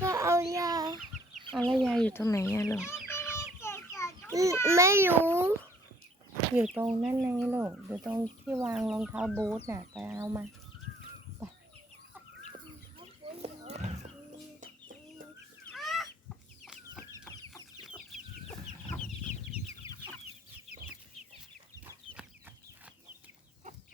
ก็เอายาเอาแล้วยายอยู่ตรงไหนอะลูกไม่รู้ อยู่ตรงนั่นไงลูกอยู่ตรงที่วางรองเท้าบูทน่ะ ไปเอามา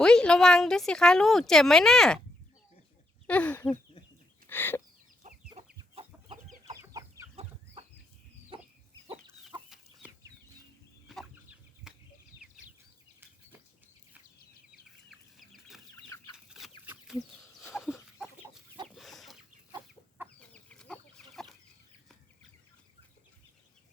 อุ๊ยระวังด้วยสิคะลูก เจ็บไหมน่ะ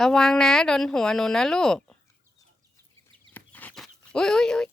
ระวังนะโดนหัวหนูนะลูก อุ้ยอุ้ยอุ้ย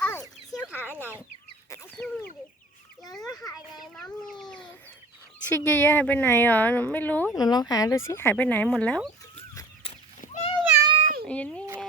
เอ้ย ชื่อหาไหนชื่อแล้วก็หาไหนมัมมี่ชิคเยอะๆหายไปไหนเหรอหนูไม่รู้หนูลองหาดูสิหายไปไหนหมดแล้วอยู่นี่ไง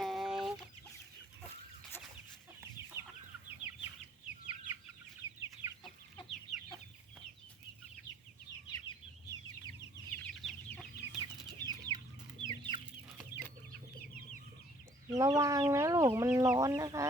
ระวังนะลูกมันร้อนนะคะ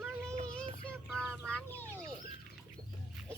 มัมมี่ชื่อโบมัมมี่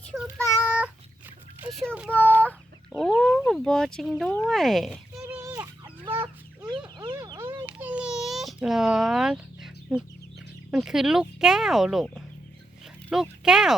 ชื่อโบชื่อโบโอ้โบจริงด้วยที่นี่โบอืมอืมอืมที่นี่เหรอมันมันคือลูกแก้วลูก ลูกแก้ว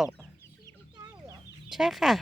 ใช่เหรอใช่ค่ะ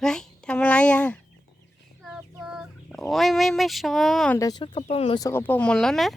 เฮ้ยทำอะไรอะเธอโบโอ้ยไม่ไม่ชอบเดี๋ยวชุดกระโปรงหนูสกปรกหมดแล้วนะ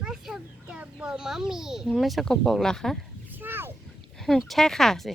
ไม่ใช่เจอโบมัมมี่มันไม่สกปรกเหรอคะ ใช่ใช่ค่ะสิ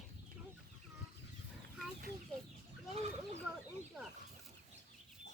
ใช่ที่เด็กเล่นอีโบอีโบ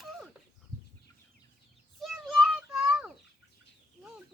อืมชื่อเย่โบเย่โบ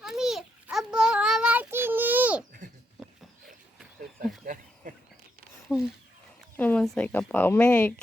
มัมมี่เอาโบเอาไว้ที่นี่เอามันใส่กระเป๋าแม่อีก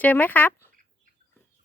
เจอไหมครับ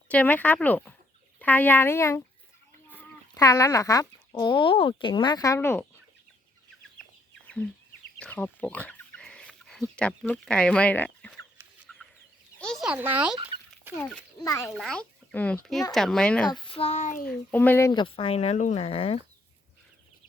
เจอไหมครับลูก ทายาหรือยัง ทานแล้วเหรอครับ โอ้ เก่งมากครับลูกคอปก จับลูกไก่ไม่ละอีเสียไหมเสียไหนไหมอืมพี่จับไหมน่ะกับไฟโอ้ไม่เล่นกับไฟนะลูกนะ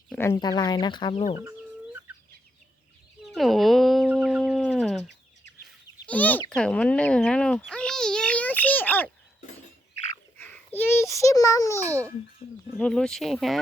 มันอันตรายนะครับลูก หนู มันเขินมันดื้อฮะลูกอันนี้ยูยูชิเออยูยูชิมัมมี่ลูลูชิฮะ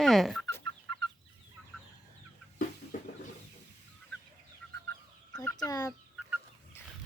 ก็จะ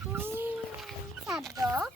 อืมสับดอก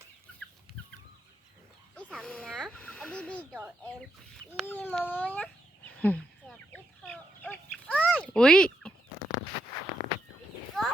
อีสามนะอันนี้บีดอกเอ็มอีโมโมนะจับอีเธอเอ้ย อุ้ย โก้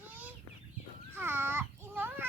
อีหาอีน้องไง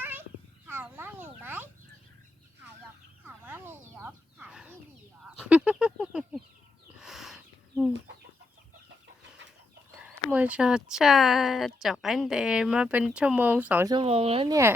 หามามีไหมหาหยอกหามามีหยอกหาอีบีหยอก โมชอชาจอกอันเดมาเป็นชั่วโมงสองชั่วโมงแล้วเนี่ย